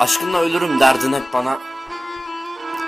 Aşkınla ölürüm derdin hep bana.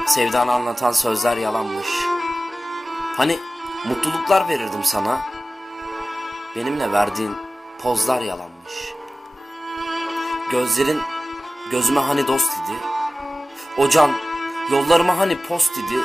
Sevdanı anlatan sözler yalanmış. Hani mutluluklar verirdim sana. Benimle verdiğin pozlar yalanmış. Gözlerin gözüme hani dost idi. O can yollarıma hani post idi.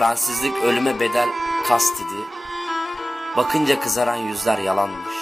Bensizlik ölüme bedel kast idi. Bakınca kızaran yüzler yalanmış.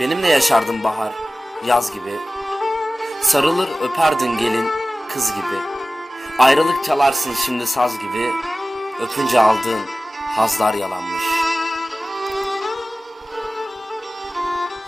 Benimle yaşardın bahar, yaz gibi. Sarılır öperdin gelin, kız gibi. Ayrılık çalarsın şimdi saz gibi. Öpünce aldığın hazlar yalanmış.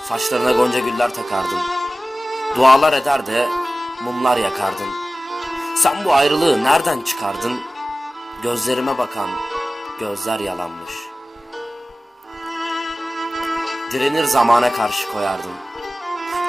Saçlarına gonca güller takardın. Dualar eder de mumlar yakardın. Sen bu ayrılığı nereden çıkardın? Gözlerime bakan gözler yalanmış. Direnir zamana karşı koyardın.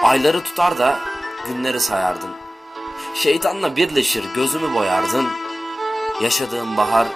Ayları tutar da günleri sayardın. Şeytanla birleşir gözümü boyardın. Yaşadığım bahar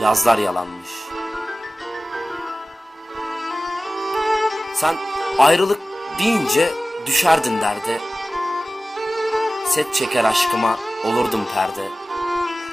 yazlar yalanmış. Sen ayrılık deyince düşerdin derde. Set çeker aşkıma olurdum perde.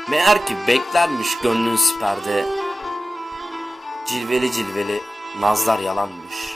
Meğer ki beklermiş gönlün siperde. Cilveli cilveli nazlar yalanmış.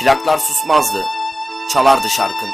Plaklar susmazdı, çalardı şarkın.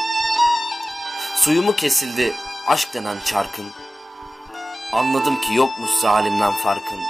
Suyumu kesildi aşk denen çarkın. Anladım ki yokmuş zalimden farkın.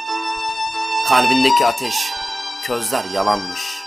Kalbindeki ateş, közler yalanmış.''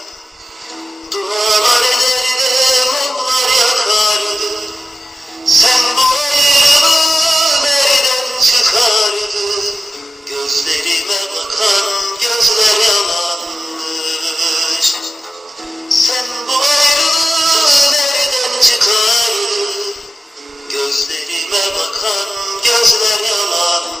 Gözlerime bakan gözler yalanmış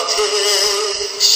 Kalbindeki ateş Gözler yanar